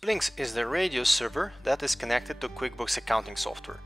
Splynx is the RADIUS server that is connected to QuickBooks accounting software.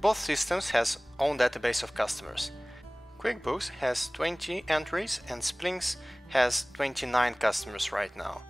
Both systems has own database of customers. QuickBooks has 20 entries and Splynx has 29 customers right now.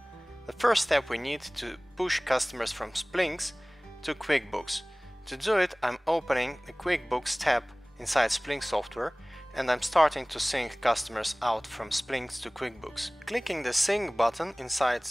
The first step we need to push customers from Splynx to QuickBooks. To do it, I'm opening the QuickBooks tab inside Splynx software and I'm starting to sync customers out from Splynx to QuickBooks. Clicking the sync button inside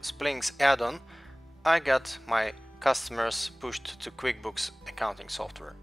Splynx add-on, I got my customers pushed to QuickBooks accounting software.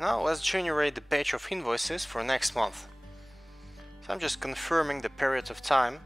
Now let's generate the page of invoices for next month. So I'm just confirming the period of time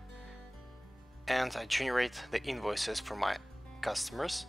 and I generate the invoices for my customers.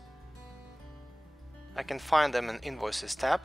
I can find them in Invoices tab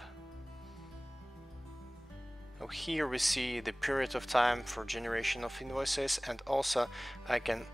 so here we see the period of time for generation of invoices and also I can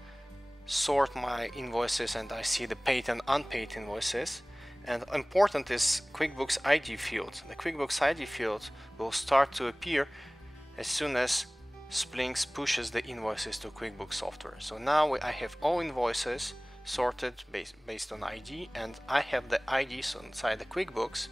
sort my invoices and I see the paid and unpaid invoices. And important is QuickBooks ID field. The QuickBooks ID field will start to appear as soon as Splynx pushes the invoices to QuickBooks software. So now I have all invoices sorted based, based on ID and I have the IDs inside the QuickBooks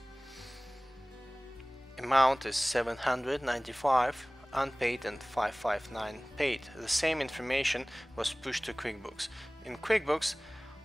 amount is 795 unpaid and 559 paid. The same information was pushed to QuickBooks. In QuickBooks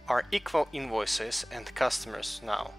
are equal invoices and customers now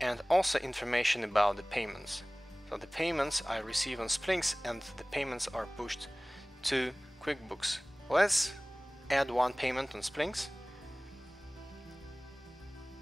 and also information about the payments. So the payments I receive on Splynx and the payments are pushed to QuickBooks. Let's add one payment on Splynx.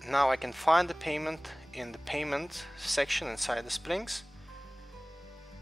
Now I can find the payment in the payment section inside the Splynx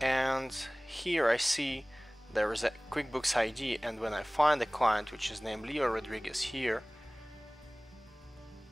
and here I see there is a QuickBooks ID and when I find the client which is named Leo Rodriguez here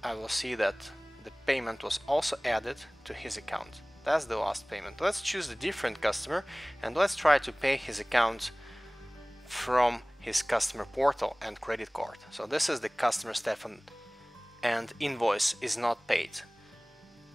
I will see that the payment was also added to his account. That's the last payment. Let's choose a different customer and let's try to pay his account from his customer portal and credit card. So this is the customer Stefan and invoice is not paid.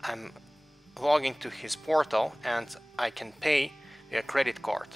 I'm logging to his portal and I can pay a credit card.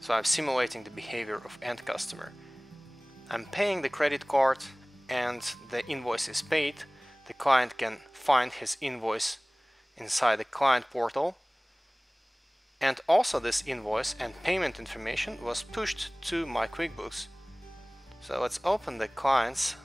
So I'm simulating the behavior of end customer. I'm paying the credit card and the invoice is paid. The client can find his invoice inside the client portal and also this invoice and payment information was pushed to my QuickBooks. So let's open the clients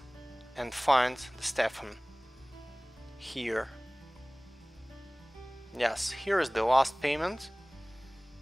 and find the Stefan here. Yes, here is the last payment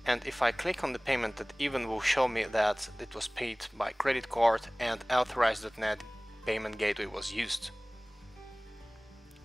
and if I click on the payment that even will show me that it was paid by credit card and Authorize.net payment gateway was used.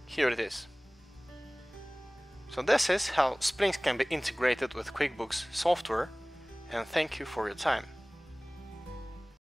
Here it is. So this is how Splynx can be integrated with QuickBooks software and thank you for your time.